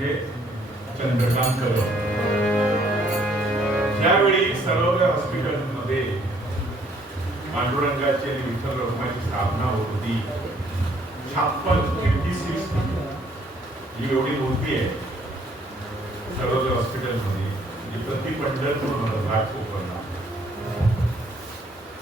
म्हणजे चंद्रकांत कदम त्यावेळी सरोवर हॉस्पिटलमध्ये पांडुरंगाची आणि विठ्ठल रखुमाची स्थापना होत होती छाप्पन फिफ्टी सिक्स ही एवढी मोठी आहे. सरोवर हॉस्पिटलमध्ये म्हणजे प्रति पंढरपूर म्हणून घाटकोपरला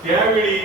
त्यावेळी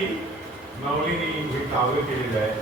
माऊलीने हे काव्य केलेलं आहे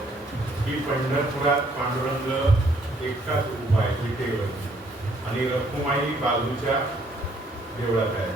की पंढरपुरात पांडुरंग एकटाच उभा आहे विटेवर आणि रखुमाई बाजूच्या देवळात आहे.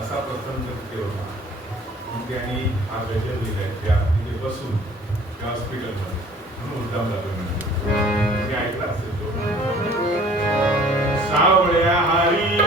असा प्रसंग तिथे होता. मग त्यांनी हा गजर लिहिलाय त्या तिथे बसून त्या हॉस्पिटलमध्ये म्हणून उद्दाम जातो मी. ऐकला असेल तो. सावळ्या हरी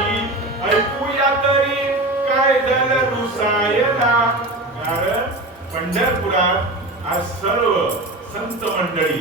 ऐकूया तरी. काय झालं रुसायला? कारण पंढरपुरात आज सर्व संत मंडळी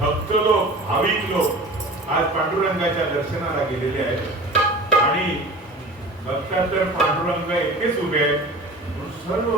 भक्त लोक भाविक लोक आज पांडुरंगाच्या दर्शनाला गेलेले आहेत. आणि भक्तात तर पांडुरंग एकटेच उभे आहेत. सर्व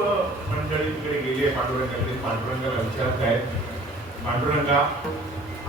मंडळी तिकडे गेली आहे पांडुरंगाकडे. पांडुरंगाला विचारत आहेत पांडुरंगा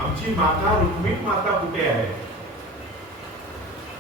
आमची माता रुक्मिणी माता कुठे आहे?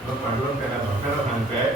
मग पांडुरंग त्यांना भक्तांना सांगताय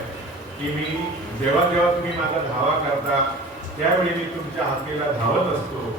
की मी जेव्हा जेव्हा तुम्ही माझा धावा करता त्यावेळी मी तुमच्या हाकेला धावत असतो.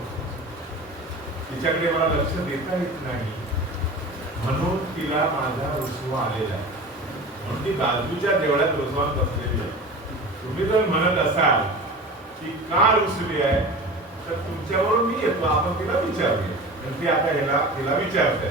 तिच्याकडे मला लक्ष देता येत नाही. म्हणून तिला माझा रुसवा आलेला आहे. म्हणून ती बाजूच्या देवळात रुसवान बसलेली आहे. तुम्ही जर म्हणत असाल की का रुसली आहे तर तुमच्यावरून मी येतो. आपण तिला विचारूया. तर ती आता ह्याला तिला विचारते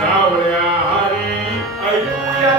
सावळ्या हरी ऐकूया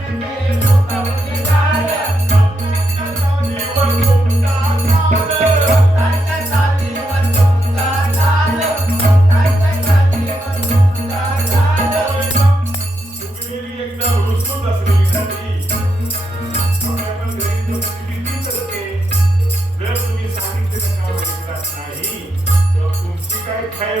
तुमची काय खैर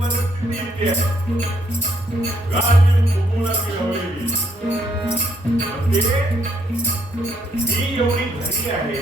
परिस्थिती अशी लावलेली. म्हणजे मी एवढी घरी आहे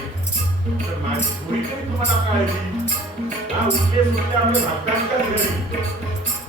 तर माझी थोडी तरी तुम्हाला काळजी हा उद्देश म्हणजे आपल्या भक्तांच्याच घरी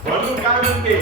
म्हणून काय म्हणते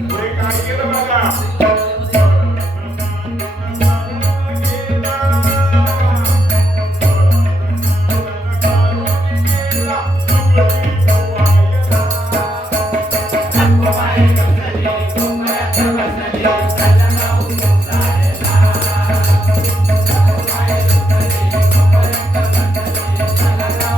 नाही पुढे काय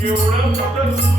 केलं बघा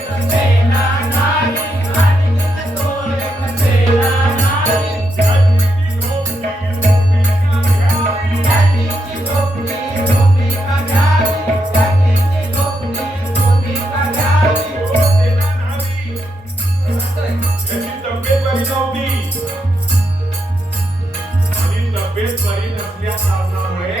बरी नसल्या कारणामुळे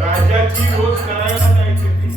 राजाची रोज करायला जायचे ते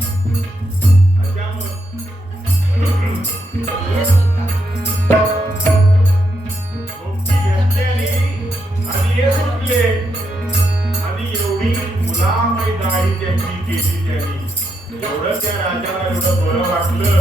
आणि त्यामुळे झोपी आणि हे सुटले. आणि एवढी मुलामय दाढी त्यांची केली त्यांनी. एवढं त्या राजाला एवढं बरं वाटलं.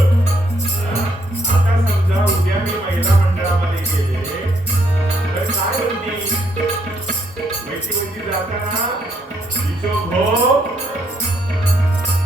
आता समजा उद्या मी महिला मंडळामध्ये गेले. तर काय म्हणते माहिती माहिती जाताना तिचो भो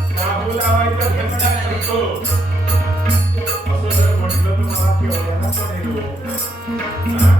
शाहू लावायचा धंदा करतो असं जर म्हटलं तर मला केवढ्याला पडेल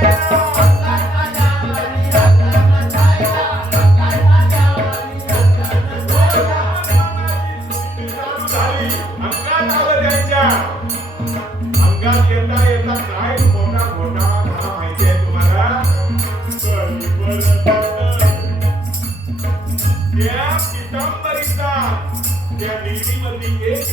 Thank you.